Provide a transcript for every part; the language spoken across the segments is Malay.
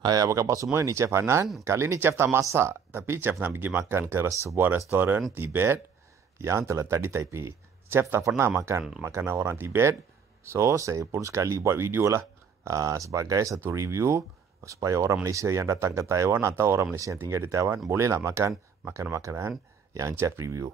Hai, apa khabar semua? Ini Chef Hanan. Kali ini Chef tak masak, tapi Chef nak pergi makan ke sebuah restoran Tibet yang terletak di Taipei. Chef tak pernah makan makanan orang Tibet, so saya pun sekali buat video lah uh, sebagai satu review supaya orang Malaysia yang datang ke Taiwan atau orang Malaysia yang tinggal di Taiwan bolehlah makan makanan-makanan yang Chef review.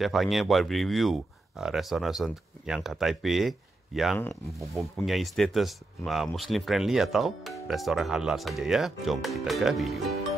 Chef hanya buat review uh, restoran-restoran yang kat Taipei yang mempunyai status uh, Muslim friendly atau restoran halal saja ya. Jom kita ke video.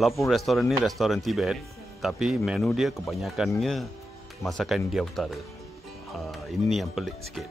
Walaupun restoran ni restoran Tibet, tapi menu dia kebanyakannya masakan India Utara. Ha, ini yang pelik sikit.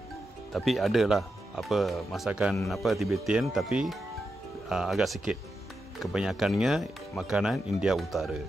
Tapi ada lah apa masakan apa Tibetan tapi uh, agak sikit. Kebanyakannya makanan India Utara.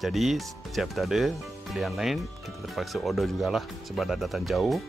Jadi setiap ada pilihan lain, kita terpaksa order jugalah sebab dah datang jauh.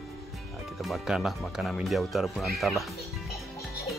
Ha, kita makanlah makanan India Utara pun hantarlah.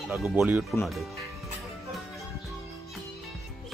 Lagu Bollywood pun ada.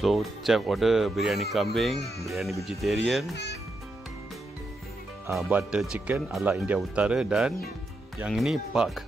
So chef order biryani kambing, biryani vegetarian, uh, butter chicken ala India Utara dan yang ini pak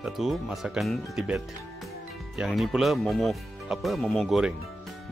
satu masakan Tibet. Yang ini pula momo apa momo goreng.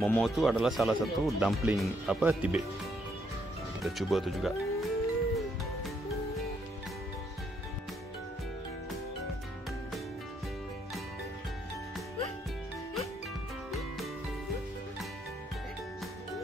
Momo tu adalah salah satu dumpling apa Tibet. Kita cuba tu juga.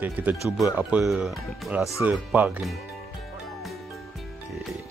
Okay, kita cuba apa rasa pug ni. Okay.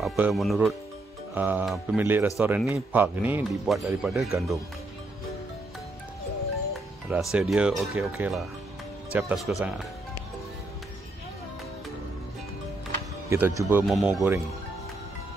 Apa menurut uh, pemilik restoran ni, pug ni dibuat daripada gandum. Rasa dia okey-okey lah. Chef tak suka sangat. Kita cuba momo goreng.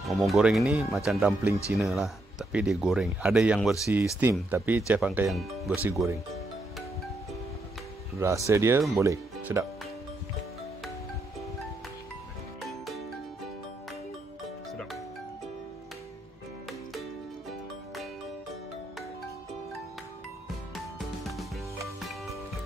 Momo goreng ni macam dumpling Cina lah. Tapi dia goreng. Ada yang versi steam. Tapi chef angkat yang versi goreng rasa dia boleh sedap sedap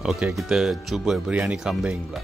Okey, kita cuba biryani kambing pula.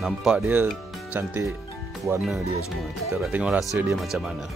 Nampak dia cantik warna dia semua. Kita nak tengok rasa dia macam mana.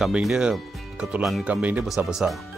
Kambing dia, ketulan kambing dia besar-besar.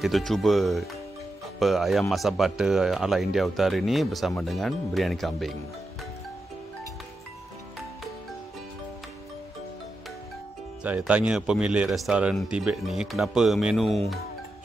Kita cuba apa ayam masak butter ala India Utara ni bersama dengan biryani kambing. Saya tanya pemilik restoran Tibet ni kenapa menu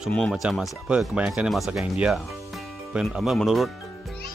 semua macam masak apa kebanyakannya masakan India. Pen, apa menurut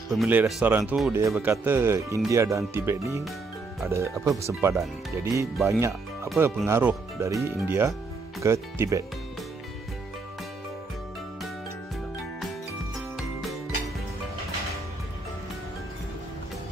pemilik restoran tu dia berkata India dan Tibet ni ada apa persempadan. Jadi banyak apa pengaruh dari India ke Tibet.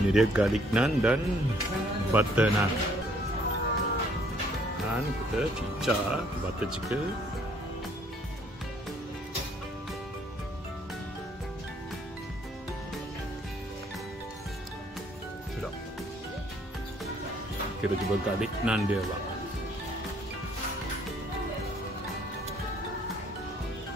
Ini dia garlic naan dan butter naan. Dan kita cicah butter juga. Sudah. Kita cuba garlic naan dia lah.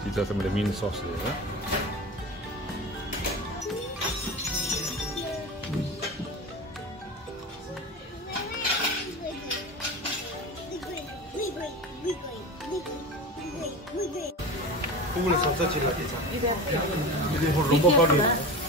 Cita sama ada mint sauce dia. Eh?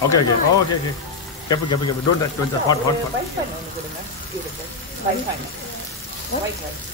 Okay, okay. Okay, okay. Careful, careful, careful. Don't touch, don't touch. Hot, hot, hot. White rice.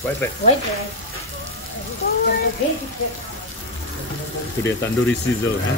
White rice. White. Itu dia tandoori sizzle. Ha?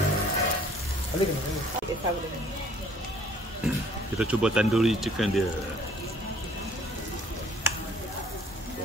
Kita cuba tandoori chicken dia.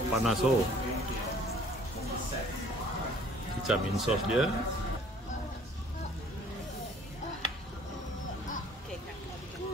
Panas oh. Kita mint sauce dia.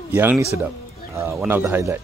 Yang ni sedap. Uh, one of the highlight.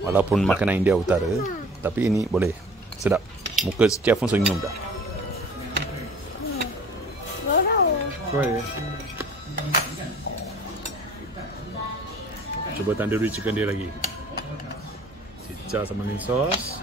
Walaupun makanan India Utara, tapi ini boleh. Sedap. Muka chef pun senyum dah. Kuih. Cuba tandoori chicken dia lagi. Cicah sama mint sauce.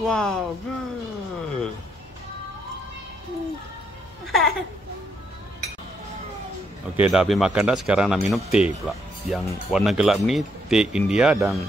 Wow, good. Okey, dah habis makan dah. Sekarang nak minum teh pula. Yang warna gelap ni teh India dan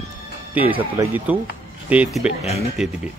teh satu lagi tu teh Tibet. Yang ini teh Tibet.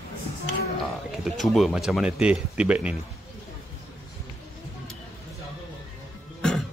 Ha, kita cuba macam mana teh Tibet ni ni.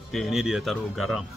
Teh ini dia taruh garam.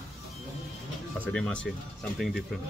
Pasal dia masin. Something different.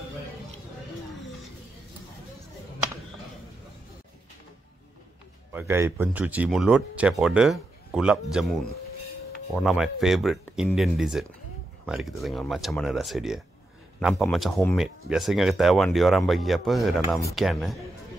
Sebagai pencuci mulut, chef order gulab jamun. One of my favourite Indian dessert. Mari kita tengok macam mana rasa dia. Nampak macam homemade. Biasanya ke Taiwan dia orang bagi apa dalam can eh.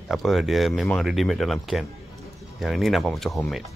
Apa dia memang ready made dalam can. Yang ini nampak macam homemade.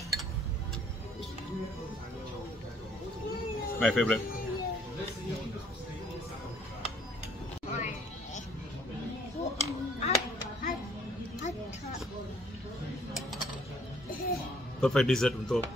My favorite. Perfect dessert untuk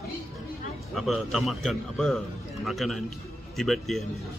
apa tamatkan apa makanan Tibetian ini.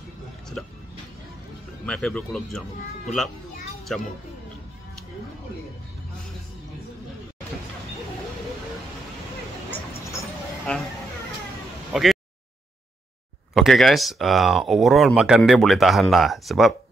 Sedap. My favorite gulab jamun. Gulab jamun. Okay. Okay guys, uh, overall makan dia boleh tahan lah. Sebab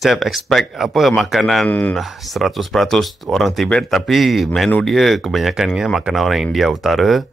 chef expect apa makanan 100% orang Tibet tapi menu dia kebanyakannya makanan orang India Utara.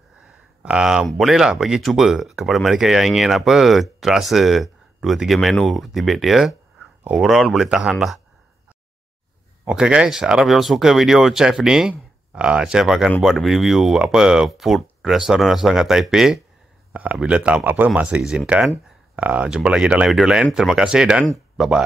Uh, bolehlah bagi cuba kepada mereka yang ingin apa rasa 2-3 menu Tibet dia. Overall boleh tahan lah. Okay guys, harap you suka video chef ni. Uh, chef akan buat review apa food restoran-restoran kat Taipei. Uh, bila tam apa masa izinkan. Uh, jumpa lagi dalam video lain. Terima kasih dan bye-bye.